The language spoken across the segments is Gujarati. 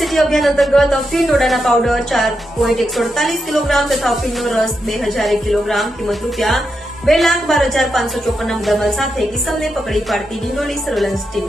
સિટી અભિયાન અંતર્ગત અફીણ ડોડાના પાવડર ચાર પોઈન્ટ એકસો અડતાલીસ કિલોગ્રામ તથા અફીણનો રસ બે હજાર એક કિલોગ્રામ કિંમત રૂપિયા બે લાખ બાર હજાર પાંચસો ચોપન મુદ્દામાલ સાથે કિસમને પકડી પાડતી ડિંડોલી સર્વેલન્સ ટીમ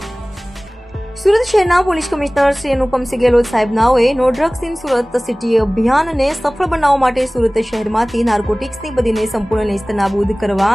સુરત શહેરના પોલીસ કમિશનર શ્રી અનુપમસિંહ ગેહલોત સાહેબ નાઓએ no drugs in Surat city અભિયાનને સફળ બનાવવા માટે સુરત શહેરમાંથી નાર્કોટિક્સની બધીને સંપૂર્ણ નેસ્તનાબૂદ કરવા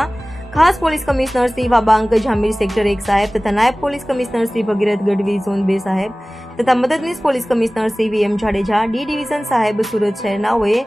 ખાસ police commissioner Shri Wabang Jamir sector એક સાહેબ તથા નાયબ police commissioner Shri Bhagirath Gadhvi zone બે સાહેબ તથા મદદનીશ police commissioner Shri V M Jadeja, D division સાહેબ સુરત શહેરનાઓએ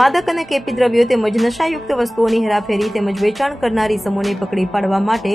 માદક અને કેપી દ્રવ્યો તેમજ નશાયુક્ત વસ્તુઓની હેરાફેરી તેમજ વેચાણ કરનારી સમૂહને પકડી પાડવા માટે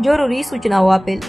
જરૂરી સૂચનાઓ આપેલ.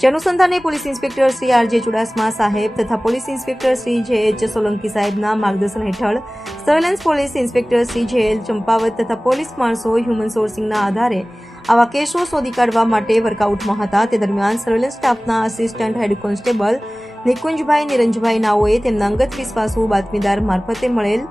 જે અનુસંધાને police inspector Shri RJ Chudasama સાહેબ તથા પોલીસ ઇન્સ્પેક્ટર શ્રી જે એચ સોલંકી સાહેબના માર્ગદર્શન હેઠળ સર્વેલન્સ પોલીસ ઇન્સ્પેક્ટર શ્રી જે ચંપાવત તથા પોલીસ માણસો હ્યુમન સોર્સિંગના આધારે આવા કેસો શોધી કાઢવા માટે વર્કઆઉટમાં હતા. તે દરમિયાન સર્વેલન્સ સ્ટાફના આસિસ્ટન્ટ હેડ કોન્સ્ટેબલ નિકુંજભાઈ નિરંજભાઈ નાઓએ તેમના અંગત વિશ્વાસુ બાતમીદાર મારફતે મળેલ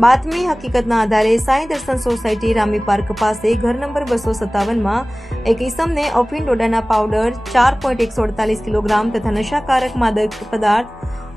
બાતમી હકીકતના આધારે સાંઈ દર્શન સોસાયટી રામી પાર્ક પાસે ઘર નંબર બસો સત્તાવનમાં એક ઇસમને અફીણ ડોડાના પાવડર ચાર પોઈન્ટ એકસો અડતાલીસ કિલોગ્રામ તથા નશાકારક માદક પદાર્થ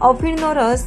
અફીણનો રસ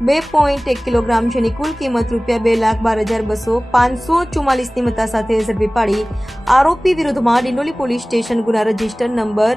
બે પોઈન્ટ એક કિલોગ્રામ જેની કુલ કિંમત રૂપિયા બે લાખ બાર હજાર બસો પાંચસો ચુમ્માલીસની મતા સાથે ઝડપી પાડી. આરોપી વિરુદ્ધમાં ડિંડોલી પોલીસ સ્ટેશન ગુના રજિસ્ટર નંબર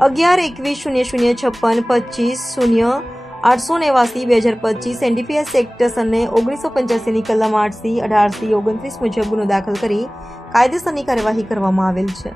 અગિયાર, એકવીસ, શૂન્ય શૂન્ય, છપ્પન, પચીસ, શૂન્ય આઠસો નેવાસી, બે હજાર પચીસ એનડીપીએસ સેક્ટર્સ અને ઓગણીસો પંચ્યાસીની કલમ આઠસી અઢારસી ઓગણત્રીસ મુજબ ગુનો દાખલ કરી કાયદેસરની કાર્યવાહી કરવામાં આવેલ છે.